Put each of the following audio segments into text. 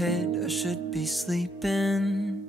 head, I should be sleeping.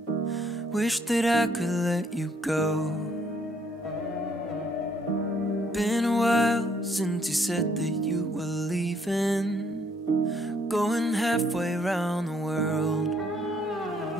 Wish that I could let you go. Been a while since you said that you were leaving. Going halfway around the world.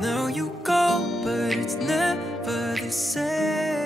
Now you go, but it's never the same.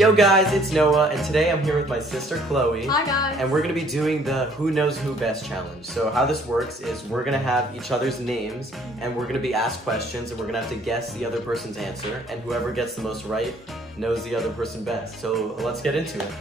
Yo guys, it's Noah, and today I'm here with my sister Chloe. Hi guys. And we're gonna be doing the Who Knows Who Best challenge. So how this works is we're gonna have each other's names, mm-hmm. and we're gonna be asked questions, and we're gonna have to guess the other person's answer, and whoever gets the most right knows the other person best. So let's get into it.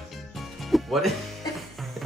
What?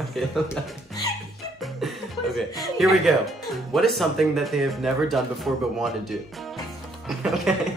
okay. okay. Here we go. What is something that they have never done before but want to do? okay.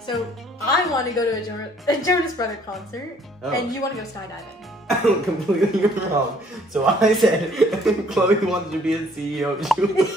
So I want to go to a, jo- a Jonas Brother concert, Oh. and you want to go skydiving. I'm oh, completely wrong. So I said Chloe wanted to be a CEO of Julie.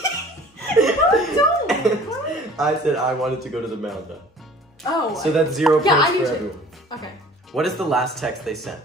don't. What? I said I wanted to go to the mountain. Oh. So that's zero Yeah, points I do for too. everyone. okay. What is the last text they sent?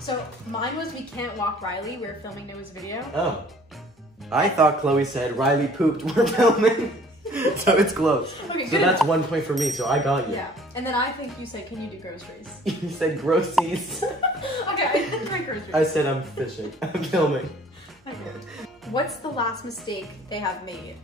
So mine was we can't walk Riley. We are filming Noah's video. Oh. I thought Chloe said Riley pooped. We're filming. so it's close. So that's one point for me. So I got you. Yeah. And then I think you said, "Can you do groceries?" You said groceries. okay, I did my groceries. I said I'm fishing. I'm filming. Okay. What's the last mistake they have made?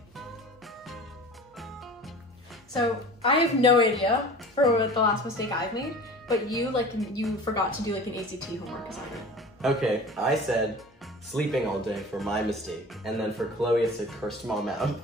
So I have no idea for what the last mistake I've made, but you like you forgot to do like an ACT homework assignment. Okay, I said sleeping all day for my mistake, and then for Chloe it said cursed mom out.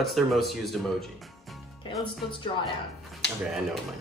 What's their most used emoji? Okay, let's let's draw it out. Okay, I know mine.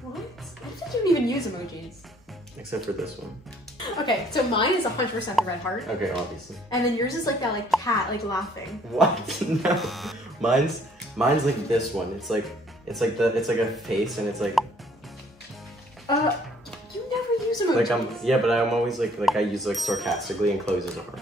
What? What did you even use emojis? Except for this one. Okay, so mine is 100% the red heart, Okay, obviously. and then yours is like that like cat like laughing. What? No. Mine's mine's like this one. It's like it's like the it's like a face and it's like Uh, you never use emojis. like I'm yeah, but I'm always like like I use like sarcastically and Chloe's is a heart.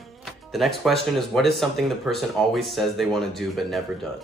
The next question is what is something the person always says they want to do but never does?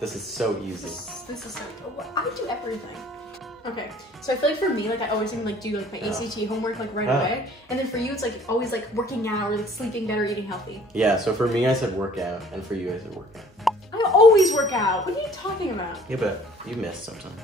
This is so easy. This, this is so. oh, I do everything. Okay, so I feel like for me, like I always can like do like my Yeah. ACT homework like right Ah. away, and then for you, it's like always like working out or like sleeping better, eating healthy. Yeah, so for me I said workout and for you I said workout. I always work out. What are you talking about? Yeah, but you miss sometimes.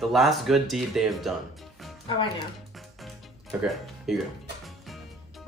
The last good deed they have done. Oh, I know. Okay, here you go.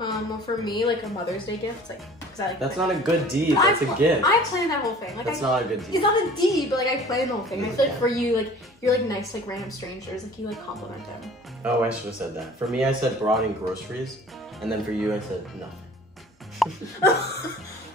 Um, well, for me, like a Mother's Day gift, it's like because I like. That's not a good deed, that's a gift. I planned that whole thing. Like That's I, not a good deed. It's not a deed, but like I planned the whole thing. I feel Yeah. like for you, like you're like nice to like random strangers. Like you like compliment them. Oh, I should have said that. For me, I said brought in groceries, and then for you, I said nothing.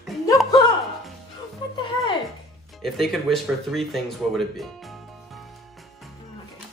no. What the heck? If they could wish for three things, what would it be? Oh, Okay.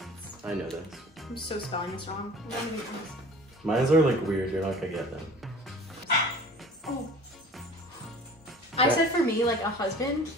I know this. I'm so spelling this wrong. I'm not even honest. Mine's are like weird. You're not gonna get them. Oh. I said for me, like a husband.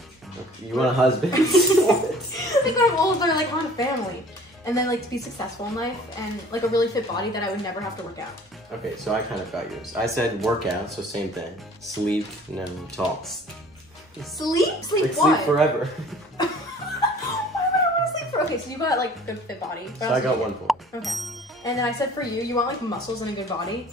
You want a husband? like when I'm older, like I want a family. And then like to be successful in life and like a really fit body that I would never have to work out. okay, so I kind of got yours. I said workout, so same thing. Sleep and then talk. Sleep? Sleep Like what? sleep forever. Why would I want to sleep for? Okay, so you got like a good fit body. So I got one point. Okay. And then I said for you, you want like muscles and a good body.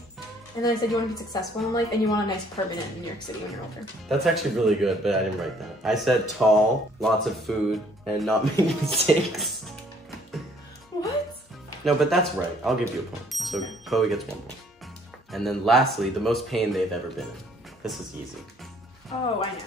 And then I said you want to be successful in life and you want a nice apartment in New York City when you're older. That's actually really good, but I didn't write that. I said tall, lots of food, and not making mistakes. What? No, but that's right. I'll give you a point. So Chloe gets one point. And then lastly, the most pain they've ever been in. This is easy. Oh, I know.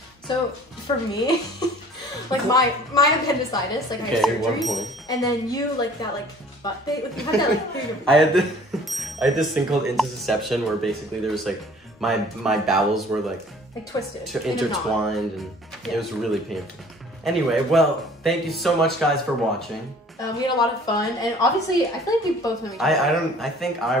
So for me, like my my appendicitis, like I had Okay, surgery, one point. and then you like that like butt like you had that like through your I had the, I had this thing called intussusception where basically there was like my my bowels were like like twisted, t- in a knot. intertwined and Yeah. it was really painful. Anyway, well, thank you so much guys for watching. Um, we had a lot of fun, and obviously, I feel like we both know each other. I I don't I think I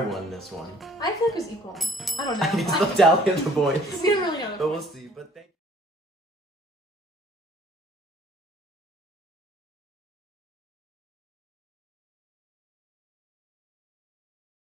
won this one. I feel like it was equal. I don't know. I can still tally of the boys. we didn't really know. But we'll see. But thank